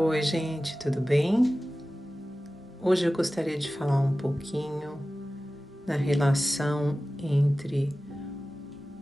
Oi, gente, tudo bem? Hoje eu gostaria de falar um pouquinho da relação entre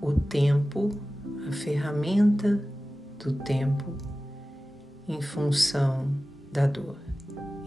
o tempo, a ferramenta do tempo, em função da dor,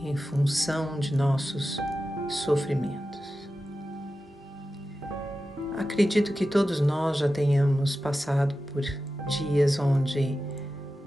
em função de nossos sofrimentos. Acredito que todos nós já tenhamos passado por dias onde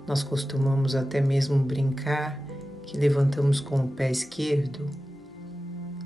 nós costumamos até mesmo brincar que levantamos com o pé esquerdo.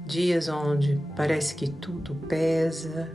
Dias onde parece que tudo pesa,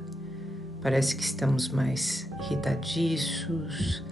parece que estamos mais irritadiços,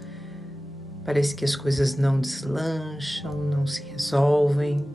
parece que as coisas não deslancham, não se resolvem.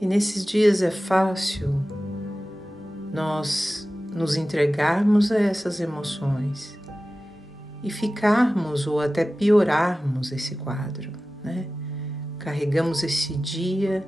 E nesses dias é fácil nós nos entregarmos a essas emoções e ficarmos ou até piorarmos esse quadro, né? Carregamos esse dia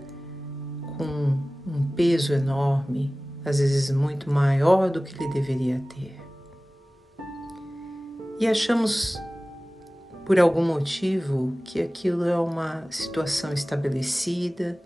com um peso enorme, às vezes muito maior do que ele deveria ter. E achamos por algum motivo que aquilo é uma situação estabelecida,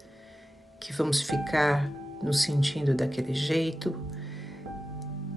que vamos ficar nos sentindo daquele jeito.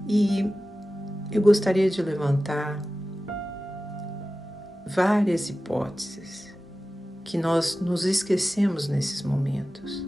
E eu gostaria de levantar várias hipóteses que nós nos esquecemos nesses momentos.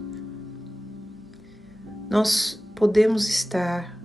Nós podemos estar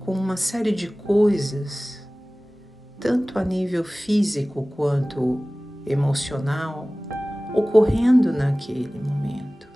com uma série de coisas, tanto a nível físico quanto emocional, ocorrendo naquele momento.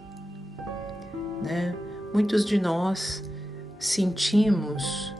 Né? Muitos de nós sentimos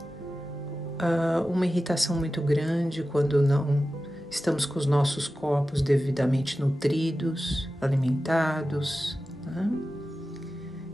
uh, uma irritação muito grande quando não estamos com os nossos corpos devidamente nutridos, alimentados. Né?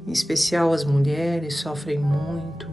Em especial as mulheres sofrem muito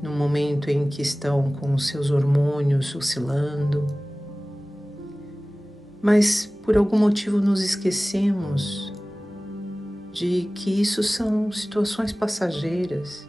no momento em que estão com os seus hormônios oscilando. Mas por algum motivo nos esquecemos de que isso são situações passageiras,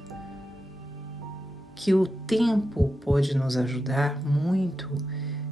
que o tempo pode nos ajudar muito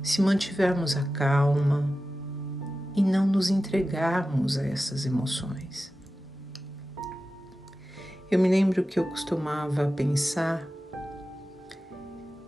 se mantivermos a calma e não nos entregarmos a essas emoções. Eu me lembro que eu costumava pensar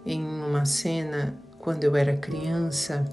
em uma cena quando eu era criança,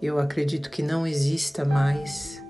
eu acredito que não exista mais,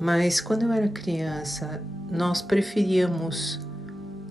mas quando eu era criança, nós preferíamos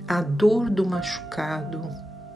a dor do machucado,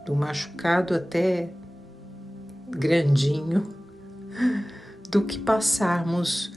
do machucado até grandinho do que passarmos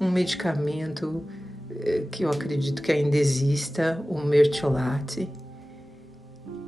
um medicamento eh, que eu acredito que ainda exista, o mertiolate,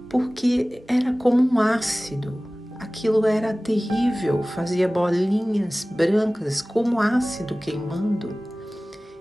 porque era como um ácido. Aquilo era terrível, fazia bolinhas brancas como ácido queimando.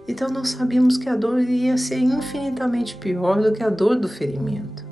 Então nós sabíamos que a dor ia ser infinitamente pior do que a dor do ferimento.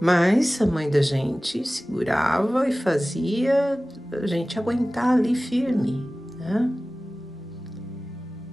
Mas a mãe da gente segurava e fazia a gente aguentar ali firme, né?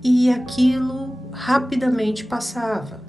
E aquilo rapidamente passava.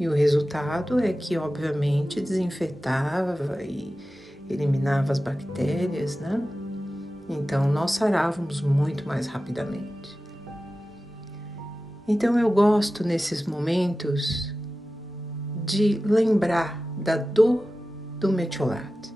E o resultado é que, obviamente, desinfetava e eliminava as bactérias, né? Então nós sarávamos muito mais rapidamente. Então eu gosto nesses momentos de lembrar da dor do metiolate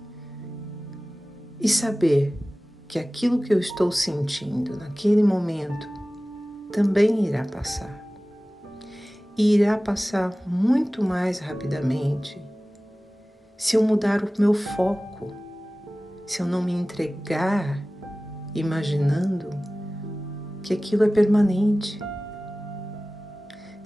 e saber que aquilo que eu estou sentindo naquele momento também irá passar. E irá passar muito mais rapidamente se eu mudar o meu foco, se eu não me entregar imaginando que aquilo é permanente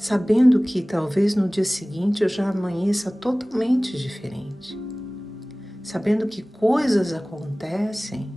sabendo que talvez no dia seguinte eu já amanheça totalmente diferente, sabendo que coisas acontecem,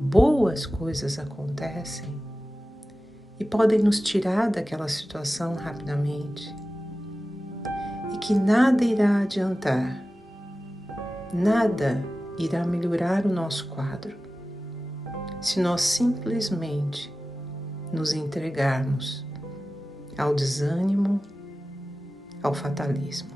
boas coisas acontecem e podem nos tirar daquela situação rapidamente. E que nada irá adiantar, nada irá melhorar o nosso quadro se nós simplesmente nos entregarmos ao desânimo, ao fatalismo.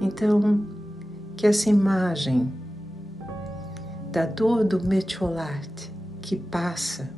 Então, que essa imagem da dor do metiolate que passa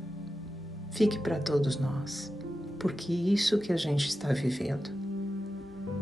fique para todos nós, porque isso que a gente está vivendo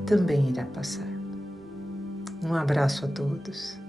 também irá passar. Um abraço a todos.